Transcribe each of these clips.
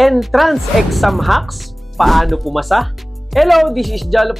Entrance exam hacks? Paano pumasa? Hello, this is Jalo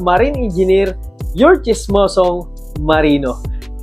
Marine Engineer, your chismosong Marino.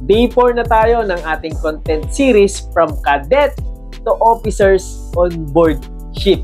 Day 4 na tayo ng ating content series from cadet to officers on board ship.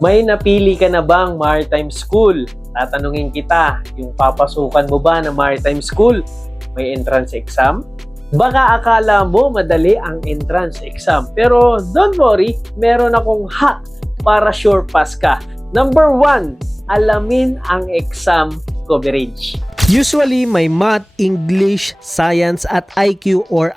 May napili ka na bang maritime school? Tatanungin kita, yung papasukan mo ba ng maritime school? May entrance exam? Baka akala mo madali ang entrance exam. Pero don't worry, meron akong hack para sure pass ka. Number one, alamin ang exam coverage. Usually, may math, English, science, at IQ or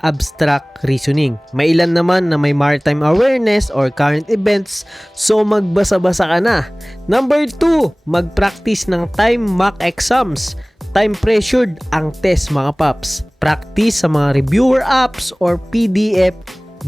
abstract reasoning. May ilan naman na may maritime awareness or current events, so magbasa-basa ka na. Number 2, mag-practice ng time mock exams. Time pressured ang test mga paps. Practice sa mga reviewer apps or PDF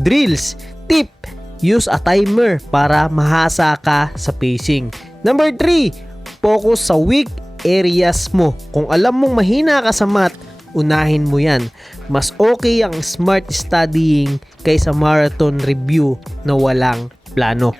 drills. Tip, use a timer para mahasa ka sa pacing. Number 3, focus sa weak areas mo. Kung alam mong mahina ka sa math, unahin mo yan. Mas okay ang smart studying kaysa marathon review na walang plano.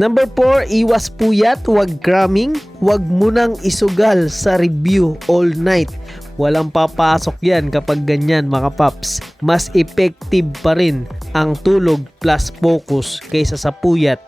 Number 4, iwas puyat, wag cramming, wag mo nang isugal sa review all night. Walang papasok yan kapag ganyan mga paps. Mas effective pa rin ang tulog plus focus kaysa sa puyat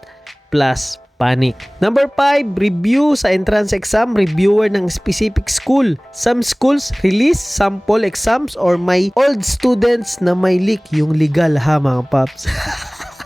plus panic. Number 5, review sa entrance exam, reviewer ng specific school. Some schools release sample exams or may old students na may leak yung legal ha mga paps.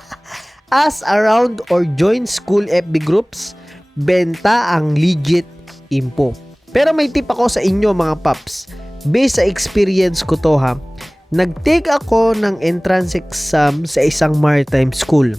Ask around or join school FB groups, benta ang legit info. Pero may tip ako sa inyo mga paps. Based sa experience ko to ha, nag-take ako ng entrance exam sa isang maritime school.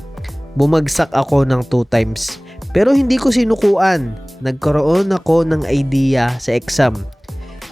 Bumagsak ako ng 2 times. Pero hindi ko sinukuan. Nagkaroon ako ng idea sa exam.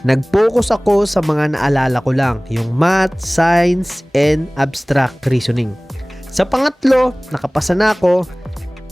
Nag-focus ako sa mga naalala ko lang, yung math, science, and abstract reasoning. Sa pangatlo, nakapasa na ako.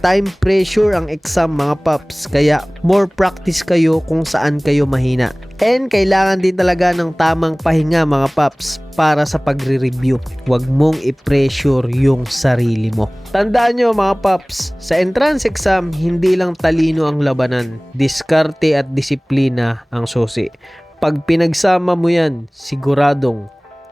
Time pressure ang exam mga paps, kaya more practice kayo kung saan kayo mahina. And kailangan din talaga ng tamang pahinga mga paps para sa pagre-review. Huwag mong i-pressure yung sarili mo. Tandaan nyo mga paps, sa entrance exam, hindi lang talino ang labanan. Diskarte at disiplina ang susi. Pag pinagsama mo yan, siguradong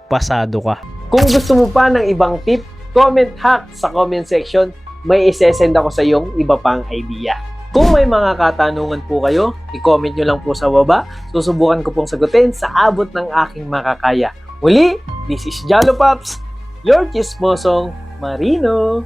pasado ka. Kung gusto mo pa ng ibang tip, comment hack sa comment section. May isesend ako sa iyong iba pang idea. Kung may mga katanungan po kayo, i-comment nyo lang po sa baba. Susubukan ko pong sagutin sa abot ng aking makakaya. Muli, this is Jalo Pops, your chismosong Marino.